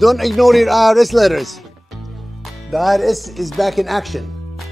don't ignore your IRS letters. The IRS is back in action.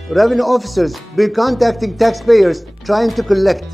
Revenue officers been contacting taxpayers trying to collect.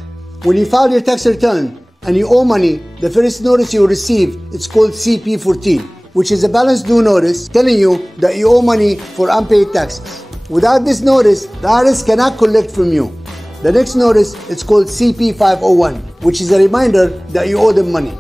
When you file your tax return and you owe money, the first notice you receive it's called CP14, which is a balance due notice telling you that you owe money for unpaid taxes. Without this notice, the IRS cannot collect from you. The next notice is called CP501, which is a reminder that you owe them money.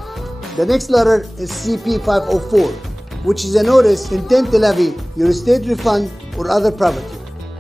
The next letter is CP504, which is a notice intent to levy your estate refund or other property.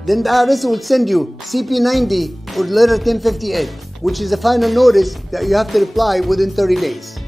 Then the IRS will send you CP90 or letter 1058, which is a final notice that you have to reply within 30 days.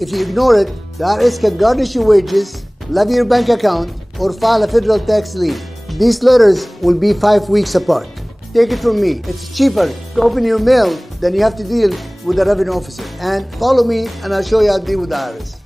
If you ignore it, the IRS can garnish your wages, levy your bank account, or file a federal tax lien. These letters will be five weeks apart. Take it from me, it's cheaper to open your mail than you have to deal with the revenue officer. And follow me and I'll show you how to deal with the IRS.